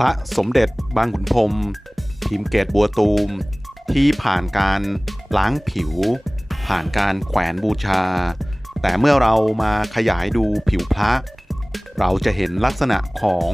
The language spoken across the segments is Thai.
ระสมเด็จบางขุนพรมพิมเกตบัวตูม ที่ผ่านการล้างผิว ผ่านการแขวนบูชา แต่เมื่อเรามาขยายดูผิวพระ เราจะเห็นลักษณะของ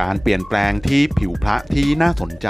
การเปลี่ยนแปลงที่ผิวพระที่น่าสนใจ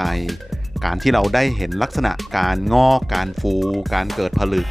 การที่เราได้เห็นลักษณะการงอก การฟู การเกิดผลึก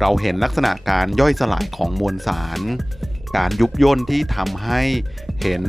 เราเห็นลักษณะการย่อยสลายของมวลสาร การยุบย่นที่ทำให้เห็น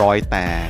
รอยแตก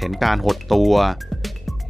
เห็นการหดตัว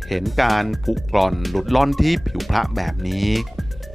เห็นการผุกร่อนหลุดล่อนที่ผิวพระแบบนี้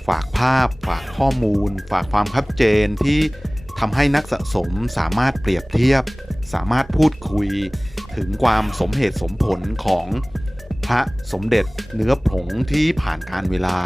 ฝากภาพ ฝากข้อมูล ฝากความชัดเจนที่ทำให้นักสะสมสามารถเปรียบเทียบ สามารถพูดคุย ถึงความสมเหตุสมผลของพระสมเด็จเนื้อผงที่ผ่านการเวลา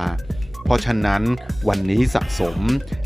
เพราะฉะนั้นวันนี้สะสม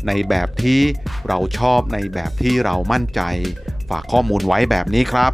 ในแบบที่เราชอบในแบบที่เรามั่นใจ ฝากข้อมูลไว้แบบนี้ครับ